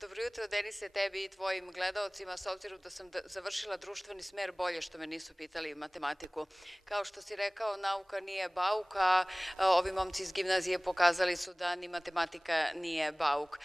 Dobro jutro, Denise, tebi i tvojim gledalcima, s obzirom da sam završila društveni smer bolje što me nisu pitali matematiku. Kao što si rekao, nauka nije bauka, ovi momci iz gimnazije pokazali su da ni matematika nije bauk.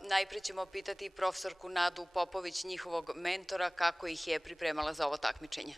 Najpre ćemo pitati profesorku Nadu Popović, njihovog mentora, kako ih je pripremala za ovo takmičenje.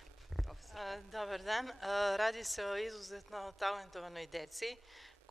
Dobar dan. Radi se o izuzetno talentovanoj deci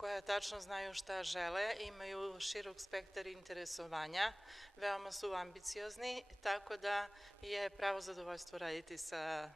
koja tačno znaju šta žele, imaju širok spektar interesovanja, veoma su ambiciozni, tako da je pravo zadovoljstvo raditi sa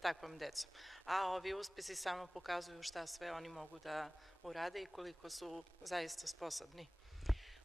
takvom decom. A ovi uspesi samo pokazuju šta sve oni mogu da urade i koliko su zaista sposobni.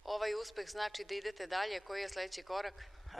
Ovaj uspeh znači da idete dalje. Koji je sledeći korak?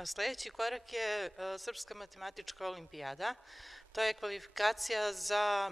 Sledeći korak je Srpska matematička olimpijada. To je kvalifikacija za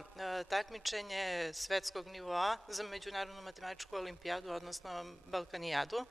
takmičenje svetskog nivoa za Međunarodnu matematičku olimpijadu, odnosno Balkanijadu.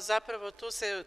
Zapravo tu se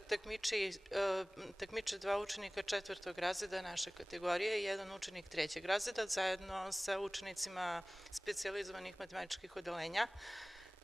takmiče dva učenika četvrtog razreda naše kategorije i jedan učenik trećeg razreda zajedno sa učenicima specializovanih matematičkih odelenja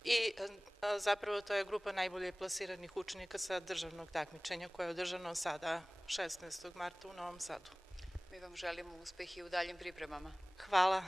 i zapravo to je grupa najbolje plasiranih učenika sa državnog takmičenja koje je održano sada 16. marta u Novom Sadu. Mi vam želimo uspeh i u daljim pripremama. Hvala.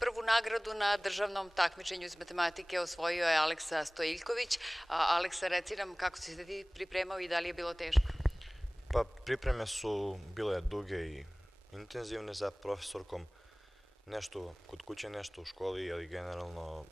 Prvu nagradu na državnom takmičenju iz matematike osvojio je Aleksa Stojiljković. Aleksa, reci nam kako si se ti pripremao i da li je bilo teško? Pa pripreme su bile duge i intenzivne za profesorkom. Nešto kod kuće, nešto u školi, ali generalno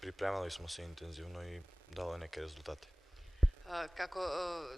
pripremali smo se intenzivno i dalo je neke rezultate. Kako,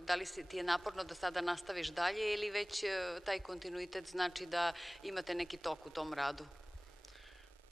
da li ti je naporno da sada nastaviš dalje ili već taj kontinuitet znači da imate neki tok u tom radu?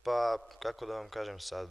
Pa, kako da vam kažem sad,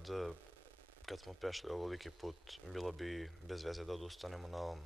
kad smo prešli ovoliki put, bilo bi bez veze da odustanemo na ovom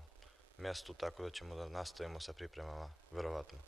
mestu, tako da ćemo da nastavimo sa pripremama, verovatno,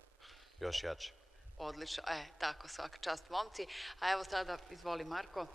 još jače. Odlično, e, tako, svaka čast momci. A evo sada, izvoli Marko.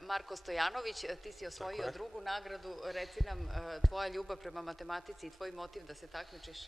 Marko Stojanović, ti si osvojio drugu nagradu. Reci nam tvoja ljubav prema matematici i tvoj motiv da se takmičiš.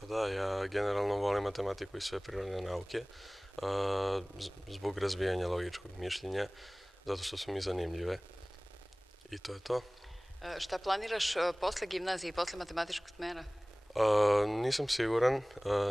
Pa da, ja generalno volim matematiku i sve prirodne nauke zbog razvijanja logičkog mišljenja, zato što su mi zanimljive. I to je to. Šta planiraš posle gimnazije i posle matematičkog smera? Nisam siguran,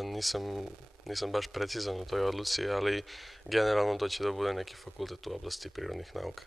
nisam nisam baš precizan u toj odluci, ali generalno to će da bude neki fakultet u oblasti prirodnih nauka.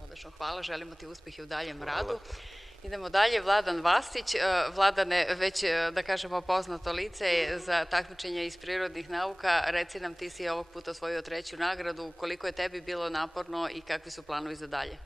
Odlično, hvala, želimo ti uspeh i u daljem radu. Idemo dalje, Vladan Vasić. Vladane, već da kažemo poznato lice za takmičenje iz prirodnih nauka. Reci nam, ti si ovog puta osvojio treću nagradu. Koliko je tebi bilo naporno i kakvi su planovi za dalje?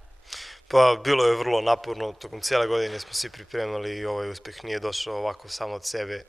Pa, bilo je vrlo naporno. Tokom cijele godine smo svi pripremali i ovaj uspeh nije došao ovako samo od sebe,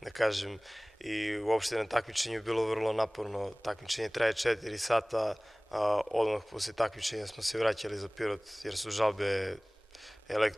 da kažem i uopšte na takmičenju je bilo vrlo naporno. Takmičenje traje četiri sata, a odmah posle takmičenja smo se vraćali za Pirot jer su žalbe,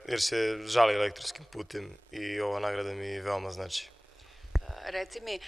jer se žali elektronskim putem i ova nagrada mi veoma znači. Reci mi,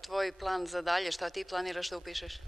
tvoj plan za dalje, šta ti planiraš da upišeš?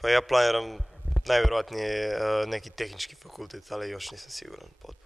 Pa ja planiram najverovatnije neki tehnički fakultet, ali još nisam siguran potpuno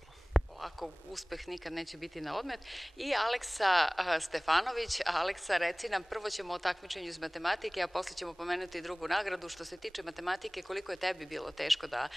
ako uspeh nikad neće biti na odmet. I Aleksa Stefanović. Aleksa, reci nam, prvo ćemo o takmičenju iz matematike, a posle ćemo pomenuti drugu nagradu. Što se tiče matematike, koliko je tebi bilo teško da,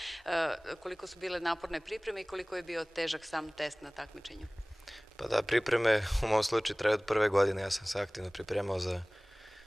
koliko su bile naporne pripreme i koliko je bio težak sam test na takmičenju? Pa da, pripreme u mom slučaju traje od prve godine. Ja sam se aktivno pripremao za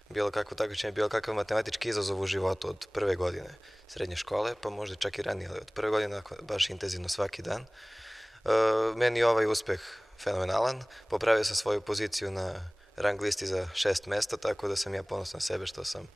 bilo kakvo takmičenje, bilo kakav matematički izazov u životu od prve godine srednje škole, pa možda čak i ranije, ali od prve godine baš intenzivno svaki dan. Meni je ovaj uspeh fenomenalan. Popravio sam svoju poziciju na rang listi za šest mesta, tako da sam ja ponosan na sebe što sam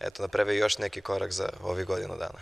eto, napravio još neki korak za ovih godinu dana.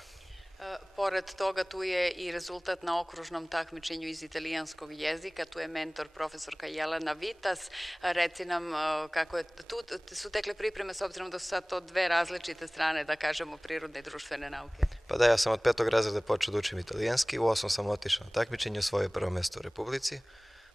Pored toga tu je i rezultat na okružnom takmičenju iz italijanskog jezika, tu je mentor profesorka Jelena Vitas. Reci nam kako je, tu su tekle pripreme s obzirom da su sad to dve različite strane, da kažemo, prirodne i društvene nauke. Pa da, ja sam od petog razreda počeo da učim italijanski, u osmom sam otišao na takmičenje, osvojio prvo mesto u Republici,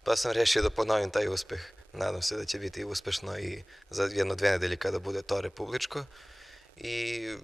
pa sam rešio da ponovim taj uspeh. Nadam se da će biti uspešno i za jedno dve nedelje kada bude to republičko. I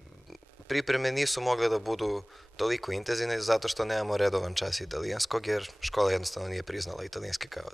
pripreme nisu mogle da budu toliko intenzivne zato što nemamo redovan čas italijanskog jer škola jednostavno nije priznala italijanski kao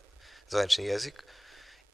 zvanični jezik.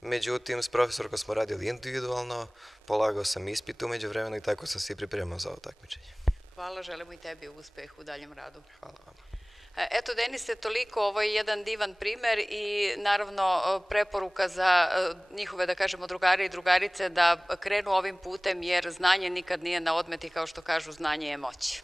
Međutim, s profesorkom smo radili individualno, polagao sam ispit umeđu vremena i tako sam se i pripremao za ovo takmičenje. Hvala, želimo i tebi uspeh u daljem radu. Hvala vam. E, Eto, Denise, toliko, ovo je jedan divan primer i naravno e, preporuka za e, njihove, da kažemo, drugare i drugarice da krenu ovim putem, jer znanje nikad nije na odmet i kao što kažu, znanje je moć.